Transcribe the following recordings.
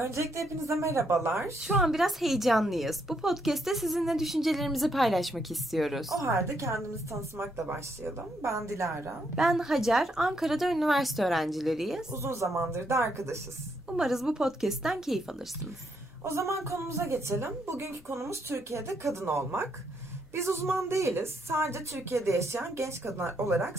Öncelikle hepinize merhabalar. Şu an biraz heyecanlıyız. Bu podcast'te sizinle düşüncelerimizi paylaşmak istiyoruz. O halde kendimizi tanıtmakla başlayalım. Ben Dilara. Ben Hacer. Ankara'da üniversite öğrencileriyiz. Uzun zamandır da arkadaşız. Umarız bu podcast'ten keyif alırsınız. O zaman konumuza geçelim. Bugünkü konumuz Türkiye'de kadın olmak. Biz uzman değiliz. Sadece Türkiye'de yaşayan genç kadınlar olarak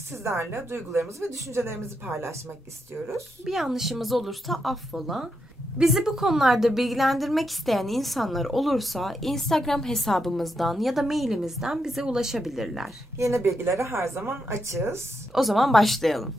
sizlerle duygularımızı ve düşüncelerimizi paylaşmak istiyoruz. Bir yanlışımız olursa affola. Bizi bu konularda bilgilendirmek isteyen insanlar olursa Instagram hesabımızdan ya da mailimizden bize ulaşabilirler. Yeni bilgilere her zaman açığız. O zaman başlayalım.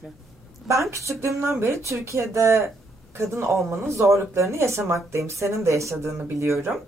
Ben küçüklüğümden beri Türkiye'de kadın olmanın zorluklarını yaşamaktayım. Senin de yaşadığını biliyorum.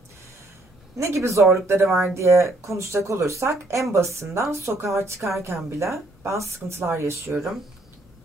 Ne gibi zorlukları var diye konuşacak olursak en basitinden sokağa çıkarken bile ben sıkıntılar yaşıyorum.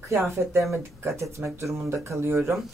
Kıyafetlerime dikkat etmek durumunda kalıyorum.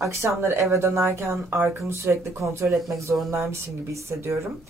Akşamları eve dönerken arkamı sürekli kontrol etmek zorundaymışım gibi hissediyorum.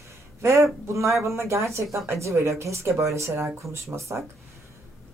Ve bunlar bana gerçekten acı veriyor. Keşke böyle şeyler konuşmasak.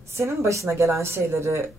Senin başına gelen şeyleri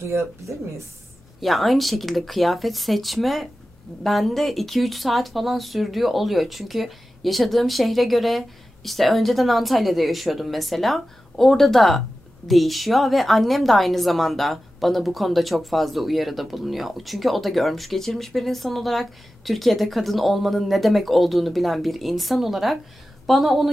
duyabilir miyiz? Ya aynı şekilde kıyafet seçme bende 2-3 saat falan sürdüğü oluyor. Çünkü yaşadığım şehre göre işte önceden Antalya'da yaşıyordum mesela. Orada da değişiyor ve annem de aynı zamanda bana bu konuda çok fazla uyarıda bulunuyor. Çünkü o da görmüş geçirmiş bir insan olarak Türkiye'de kadın olmanın ne demek olduğunu bilen bir insan olarak bana onu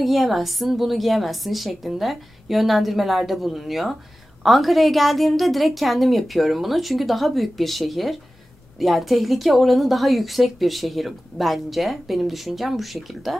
giyemezsin, bunu giyemezsin şeklinde yönlendirmelerde bulunuyor. Ankara'ya geldiğimde direkt kendim yapıyorum bunu. Çünkü daha büyük bir şehir. Yani tehlike oranı daha yüksek bir şehir bence. Benim düşüncem bu şekilde.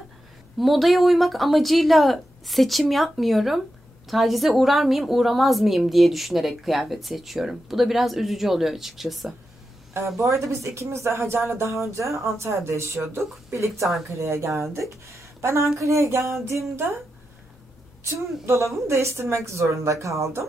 Modaya uymak amacıyla seçim yapmıyorum. Tacize uğrar mıyım, uğramaz mıyım diye düşünerek kıyafet seçiyorum. Bu da biraz üzücü oluyor açıkçası. Ee, bu arada biz ikimiz de Hacer'le daha önce Antalya'da yaşıyorduk. Birlikte Ankara'ya geldik. Ben Ankara'ya geldiğimde tüm dolabımı değiştirmek zorunda kaldım.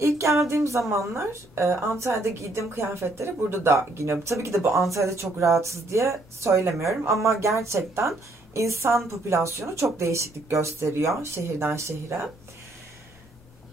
İlk geldiğim zamanlar e, Antalya'da giydiğim kıyafetleri burada da giyiniyorum. Tabii ki de bu Antalya'da çok rahatsız diye söylemiyorum ama gerçekten insan popülasyonu çok değişiklik gösteriyor şehirden şehire.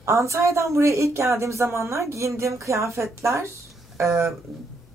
Antalya'dan buraya ilk geldiğim zamanlar giyindiğim kıyafetler e,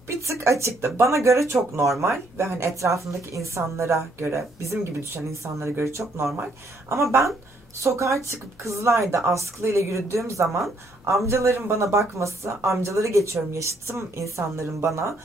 bir tık açıktı. Bana göre çok normal ve hani etrafımdaki insanlara göre, bizim gibi düşen insanlara göre çok normal. Ama ben sokağa çıkıp Kızılay'da askılıyla yürüdüğüm zaman amcaların bana bakması, amcaları geçiyorum yaşıtım insanların bana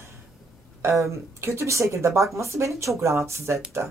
kötü bir şekilde bakması beni çok rahatsız etti.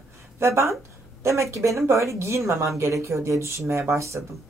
Ve ben demek ki benim böyle giyinmemem gerekiyor diye düşünmeye başladım.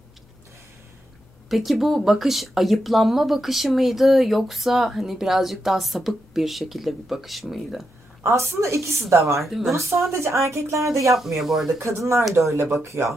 Peki bu bakış ayıplanma bakışı mıydı yoksa hani birazcık daha sapık bir şekilde bir bakış mıydı? Aslında ikisi de var. Bunu sadece erkekler de yapmıyor bu arada. Kadınlar da öyle bakıyor.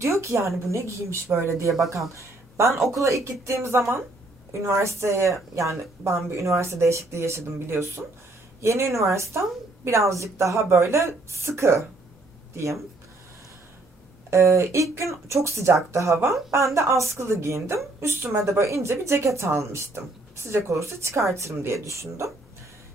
Diyor ki yani bu ne giymiş böyle diye bakan. Ben okula ilk gittiğim zaman üniversiteye yani ben bir üniversite değişikliği yaşadım biliyorsun. Yeni üniversitem birazcık daha böyle sıkı diyeyim. Ee, ilk gün çok sıcaktı hava. Ben de askılı giyindim. Üstüme de böyle ince bir ceket almıştım. Sıcak olursa çıkartırım diye düşündüm.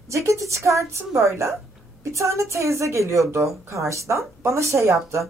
Ceketi çıkarttım böyle. Bir tane teyze geliyordu karşıdan. Bana şey yaptı.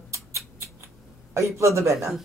Ayıpladı beni.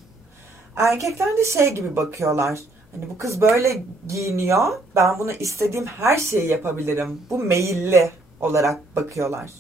Erkekler de şey gibi bakıyorlar. Hani bu kız böyle giyiniyor. Ben buna istediğim her şeyi yapabilirim. Bu meyilli olarak bakıyorlar.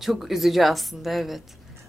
Çok üzücü aslında evet.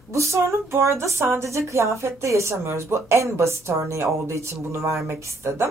Bu sorunu bu arada sadece kıyafette yaşamıyoruz. Bu en basit örneği olduğu için bunu vermek istedim.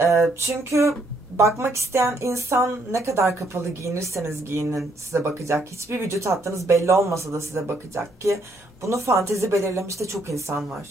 Ee, çünkü bakmak isteyen insan ne kadar kapalı giyinirseniz giyinin size bakacak. Hiçbir vücut hattınız belli olmasa da size bakacak ki bunu fantezi belirlemiş de çok insan var.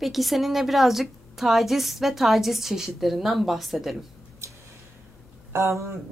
Peki seninle birazcık taciz ve taciz çeşitlerinden bahsedelim.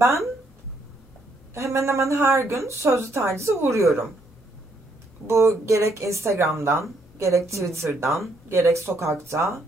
Ben hemen hemen her gün sözlü tacize uğruyorum. Bu gerek Instagram'dan, gerek Twitter'dan, gerek sokakta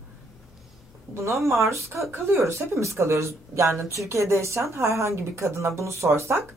buna maruz kalıyoruz. Hepimiz kalıyoruz. Yani Türkiye'de yaşayan herhangi bir kadına bunu sorsak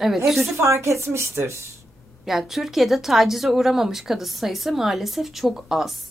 evet, hepsi Türk... fark etmiştir. Yani Türkiye'de tacize uğramamış kadın sayısı maalesef çok az.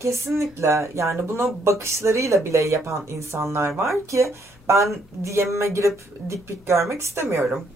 Kesinlikle. Yani bunu bakışlarıyla bile yapan insanlar var ki ben DM'ime girip dik pik görmek istemiyorum.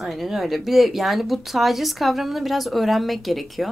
Aynen öyle. Bir de yani bu taciz kavramını biraz öğrenmek gerekiyor.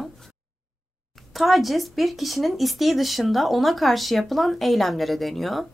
Taciz bir kişinin isteği dışında ona karşı yapılan eylemlere deniyor.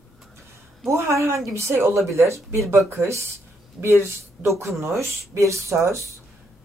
Bu herhangi bir şey olabilir. Bir bakış, bir dokunuş, bir söz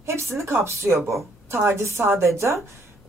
hepsini kapsıyor bu. Taciz sadece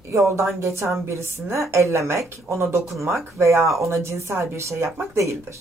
yoldan geçen birisini ellemek, ona dokunmak veya ona cinsel bir şey yapmak değildir.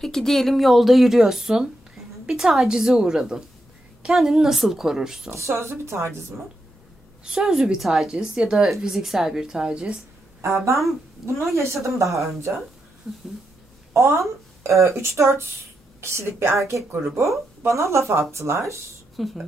Peki diyelim yolda yürüyorsun. Bir tacize uğradın. Kendini nasıl korursun? Sözlü bir taciz mi? Sözlü bir taciz ya da fiziksel bir taciz. Ee, ben bunu yaşadım daha önce. O an 3-4 e, kişilik bir erkek grubu bana laf attılar.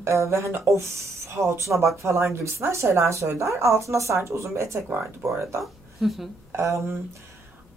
Ee, ve hani of hatuna bak falan gibisinden şeyler söylediler. Altında sadece uzun bir etek vardı bu arada.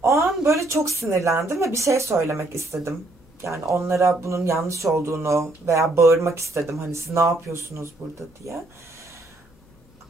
o an böyle çok sinirlendim ve bir şey söylemek istedim. Yani onlara bunun yanlış olduğunu veya bağırmak istedim. Hani siz ne yapıyorsunuz burada diye.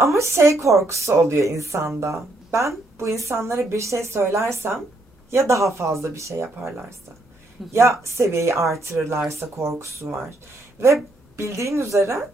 Ama şey korkusu oluyor insanda. Ben bu insanlara bir şey söylersem ya daha fazla bir şey yaparlarsa ya seviyeyi artırırlarsa korkusu var. Ve bildiğin üzere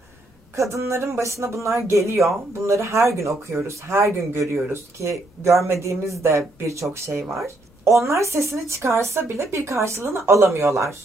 kadınların başına bunlar geliyor. Bunları her gün okuyoruz, her gün görüyoruz ki görmediğimiz de birçok şey var. Onlar sesini çıkarsa bile bir karşılığını alamıyorlar.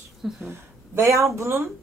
Veya bunun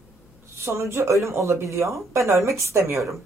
sonucu ölüm olabiliyor. Ben ölmek istemiyorum.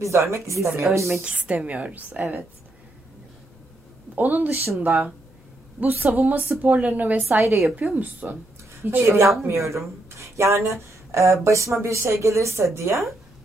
Biz ölmek istemiyoruz. Biz ölmek istemiyoruz, evet. Onun dışında bu savunma sporlarını vesaire yapıyor musun? Hiç Hayır yapmıyorum. Mi? Yani e, başıma bir şey gelirse diye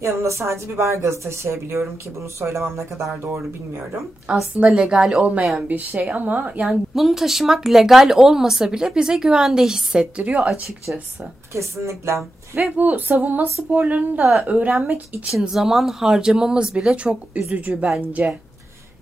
yanımda sadece biber gazı taşıyabiliyorum ki bunu söylemem ne kadar doğru bilmiyorum. Aslında legal olmayan bir şey ama yani bunu taşımak legal olmasa bile bize güvende hissettiriyor açıkçası. Kesinlikle. Ve bu savunma sporlarını da öğrenmek için zaman harcamamız bile çok üzücü bence.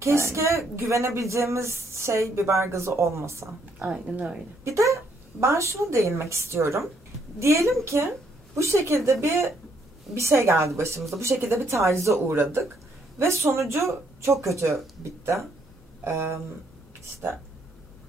Keşke yani. güvenebileceğimiz şey biber gazı olmasa. Aynen öyle. Bir de ben şunu değinmek istiyorum. Diyelim ki bu şekilde bir bir şey geldi başımıza. Bu şekilde bir tacize uğradık. Ve sonucu çok kötü bitti. Ee, işte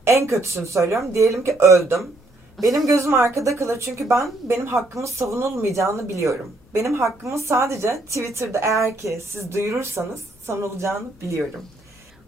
en kötüsünü söylüyorum. Diyelim ki öldüm. Benim gözüm arkada kalır çünkü ben benim hakkımın savunulmayacağını biliyorum. Benim hakkımın sadece Twitter'da eğer ki siz duyurursanız savunulacağını biliyorum.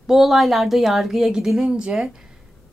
Bu olaylarda yargıya gidilince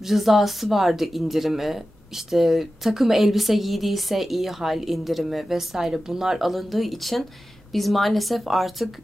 rızası vardı indirimi. İşte takım elbise giydiyse iyi hal indirimi vesaire bunlar alındığı için biz maalesef artık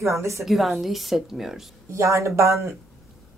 güvende hissetmiyoruz. Güvende hissetmiyoruz. Yani ben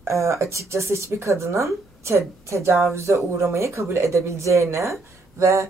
e, açıkçası hiçbir kadının te- tecavüze uğramayı kabul edebileceğini ve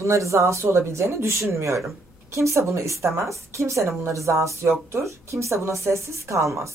buna rızası olabileceğini düşünmüyorum. Kimse bunu istemez. Kimsenin buna rızası yoktur. Kimse buna sessiz kalmaz.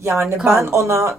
Yani Kalmadım. ben ona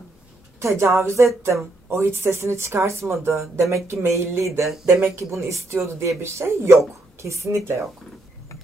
tecavüz ettim. O hiç sesini çıkartmadı. Demek ki meyilliydi. Demek ki bunu istiyordu diye bir şey yok. Kesinlikle yok.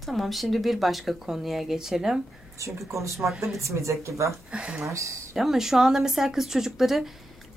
Tamam şimdi bir başka konuya geçelim. Çünkü konuşmakta bitmeyecek gibi bunlar. Ama şu anda mesela kız çocukları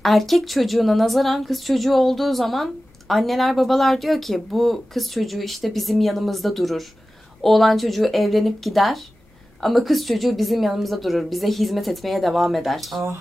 erkek çocuğuna nazaran kız çocuğu olduğu zaman anneler babalar diyor ki bu kız çocuğu işte bizim yanımızda durur. Oğlan çocuğu evlenip gider ama kız çocuğu bizim yanımızda durur. Bize hizmet etmeye devam eder. Ah,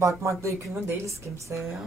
bakmakla yükümlü değiliz kimseye ya.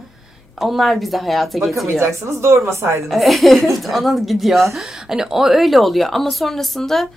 Onlar bize hayata getiriyor. Bakamayacaksınız doğurmasaydınız. evet ona gidiyor. Hani o öyle oluyor ama sonrasında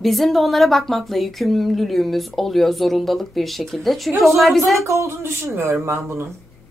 bizim de onlara bakmakla yükümlülüğümüz oluyor zorundalık bir şekilde. Çünkü Yok, onlar bize zorundalık olduğunu düşünmüyorum ben bunun.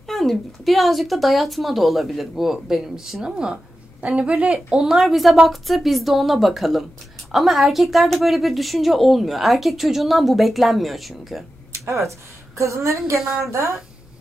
Yani birazcık da dayatma da olabilir bu benim için ama hani böyle onlar bize baktı biz de ona bakalım. Ama erkeklerde böyle bir düşünce olmuyor. Erkek çocuğundan bu beklenmiyor çünkü. Evet. Kadınların genelde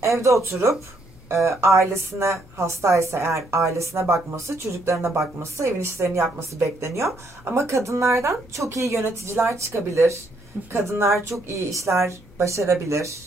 evde oturup e, ailesine hastaysa eğer ailesine bakması, çocuklarına bakması, evin işlerini yapması bekleniyor. Ama kadınlardan çok iyi yöneticiler çıkabilir. Kadınlar çok iyi işler başarabilir.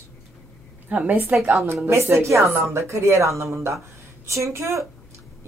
Ha, meslek anlamında Mesleki anlamda, kariyer anlamında. Çünkü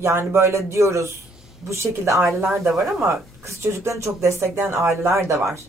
yani böyle diyoruz bu şekilde aileler de var ama kız çocuklarını çok destekleyen aileler de var.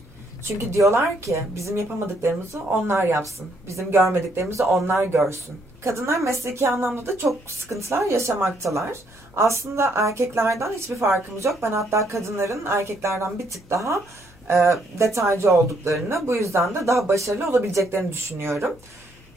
Çünkü diyorlar ki bizim yapamadıklarımızı onlar yapsın. Bizim görmediklerimizi onlar görsün. Kadınlar mesleki anlamda da çok sıkıntılar yaşamaktalar. Aslında erkeklerden hiçbir farkımız yok. Ben hatta kadınların erkeklerden bir tık daha e, detaycı olduklarını, bu yüzden de daha başarılı olabileceklerini düşünüyorum.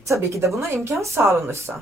Tabii ki de buna imkan sağlanırsa.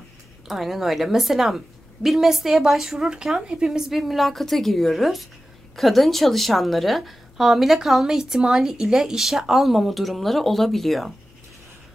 Aynen öyle. Mesela bir mesleğe başvururken hepimiz bir mülakata giriyoruz. Kadın çalışanları hamile kalma ihtimali ile işe almama durumları olabiliyor.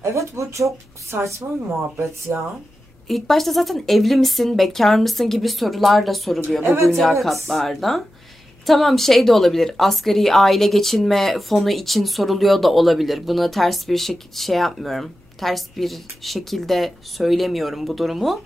Evet bu çok saçma bir muhabbet ya. İlk başta zaten evli misin, bekar mısın gibi sorular da soruluyor bu evet, mülakatlarda. Evet. Tamam şey de olabilir. Asgari aile geçinme fonu için soruluyor da olabilir. Buna ters bir şey, şey yapmıyorum. Ters bir şekilde söylemiyorum bu durumu.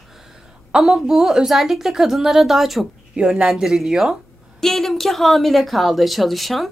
Ama bu özellikle kadınlara daha çok yönlendiriliyor. Diyelim ki hamile kaldı çalışan.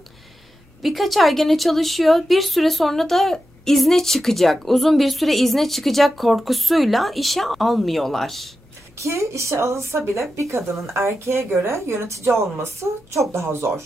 Birkaç ay gene çalışıyor. Bir süre sonra da izne çıkacak. Uzun bir süre izne çıkacak korkusuyla işe almıyorlar. Ki işe alınsa bile bir kadının erkeğe göre yönetici olması çok daha zor.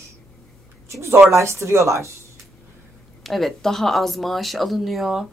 Çünkü zorlaştırıyorlar. Evet, daha az maaş alınıyor.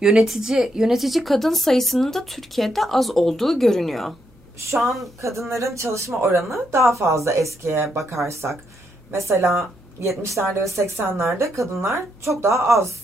Yönetici yönetici kadın sayısının da Türkiye'de az olduğu görünüyor. Şu an kadınların çalışma oranı daha fazla eskiye bakarsak. Mesela 70'lerde ve 80'lerde kadınlar çok daha az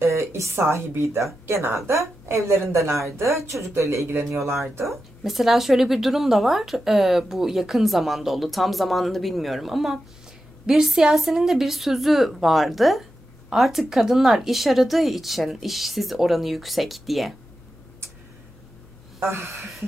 e, iş sahibiydi. Genelde evlerindelerdi, çocuklarıyla ilgileniyorlardı. Mesela şöyle bir durum da var. E, bu yakın zamanda oldu. Tam zamanını bilmiyorum ama bir siyasinin de bir sözü vardı. Artık kadınlar iş aradığı için işsiz oranı yüksek diye. Ah,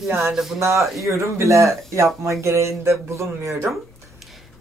yani buna yorum bile yapma gereğinde bulunmuyorum.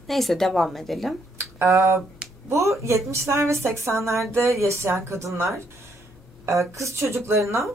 Neyse devam edelim. Ee, bu 70'ler ve 80'lerde yaşayan kadınlar e, kız çocuklarına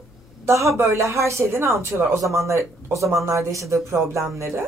daha böyle her şeyden anlatıyorlar o zamanlar o zamanlarda yaşadığı problemleri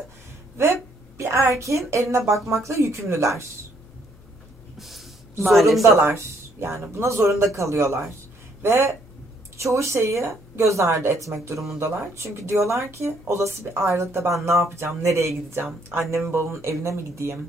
ve bir erkeğin eline bakmakla yükümlüler. Maalesef. Zorundalar. Yani buna zorunda kalıyorlar. Ve çoğu şeyi göz ardı etmek durumundalar. Çünkü diyorlar ki olası bir ayrılıkta ben ne yapacağım, nereye gideceğim, annemin babamın evine mi gideyim,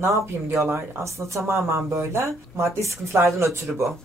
ne yapayım diyorlar. Aslında tamamen böyle maddi sıkıntılardan ötürü bu.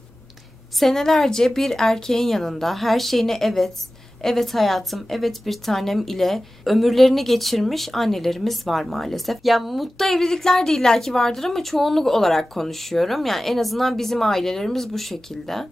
Senelerce bir erkeğin yanında her şeyine evet, evet hayatım, evet bir tanem ile ömürlerini geçirmiş annelerimiz var maalesef. Ya yani mutlu evlilikler de illaki vardır ama çoğunluk olarak konuşuyorum. Yani en azından bizim ailelerimiz bu şekilde.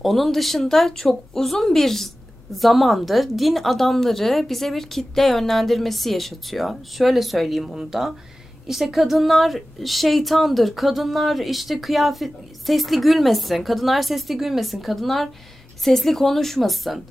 Onun dışında çok uzun bir zamandır din adamları bize bir kitle yönlendirmesi yaşatıyor. Şöyle söyleyeyim onu da. İşte kadınlar şeytandır, kadınlar işte kıyafet sesli gülmesin, kadınlar sesli gülmesin, kadınlar sesli konuşmasın,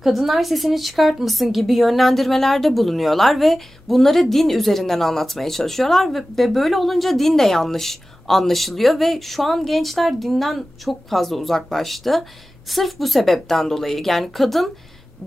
kadınlar sesini çıkartmasın gibi yönlendirmelerde bulunuyorlar ve bunları din üzerinden anlatmaya çalışıyorlar ve, ve böyle olunca din de yanlış anlaşılıyor ve şu an gençler dinden çok fazla uzaklaştı. Sırf bu sebepten dolayı yani kadın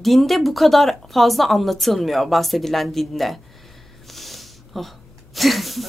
dinde bu kadar fazla anlatılmıyor bahsedilen dinde. Oh.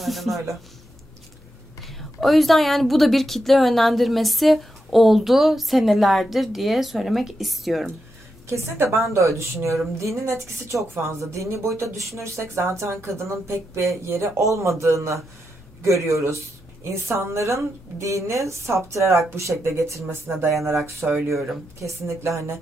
Aynen öyle. o yüzden yani bu da bir kitle yönlendirmesi oldu senelerdir diye söylemek istiyorum. Kesinlikle ben de öyle düşünüyorum. Dinin etkisi çok fazla. Dini boyuta düşünürsek zaten kadının pek bir yeri olmadığını görüyoruz insanların dini saptırarak bu şekilde getirmesine dayanarak söylüyorum. Kesinlikle hani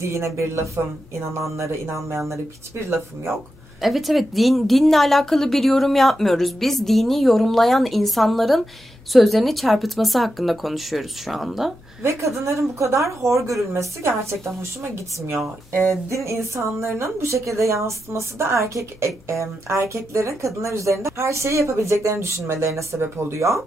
dine bir lafım, inananlara, inanmayanlara hiçbir lafım yok. Evet evet din dinle alakalı bir yorum yapmıyoruz. Biz dini yorumlayan insanların sözlerini çarpıtması hakkında konuşuyoruz şu anda. Ve kadınların bu kadar hor görülmesi gerçekten hoşuma gitmiyor. E, din insanlarının bu şekilde yansıtması da erkek e, e, erkeklerin kadınlar üzerinde her şeyi yapabileceklerini düşünmelerine sebep oluyor.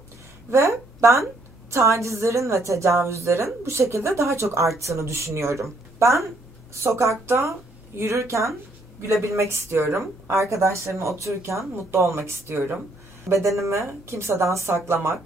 Ve ben tacizlerin ve tecavüzlerin bu şekilde daha çok arttığını düşünüyorum. Ben sokakta yürürken gülebilmek istiyorum. Arkadaşlarımla otururken mutlu olmak istiyorum. Bedenimi kimseden saklamak,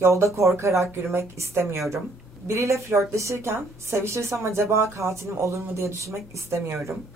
Yolda korkarak yürümek istemiyorum. Biriyle flörtleşirken sevişirsem acaba katilim olur mu diye düşünmek istemiyorum.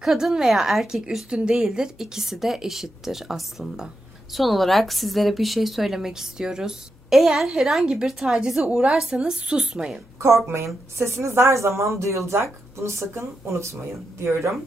Kadın veya erkek üstün değildir, ikisi de eşittir aslında. Son olarak sizlere bir şey söylemek istiyoruz. Eğer herhangi bir tacize uğrarsanız susmayın. Korkmayın. Sesiniz her zaman duyulacak. Bunu sakın unutmayın diyorum.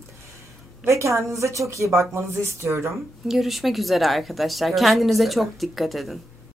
Ve kendinize çok iyi bakmanızı istiyorum. Görüşmek üzere arkadaşlar. Görüşmek Kendinize üzere. çok dikkat edin.